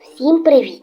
Всім привіт!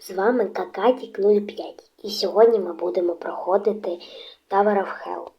З вами Какатік 05 і сьогодні ми будемо проходити Tower of Hell.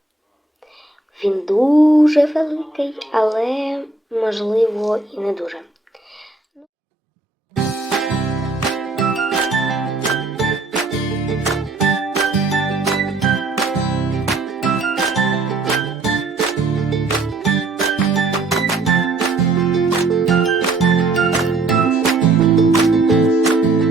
Він дуже великий, але можливо і не дуже.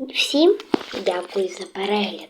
Всім дякую за перегляд.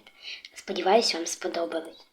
Сподіваюсь, вам сподобалось.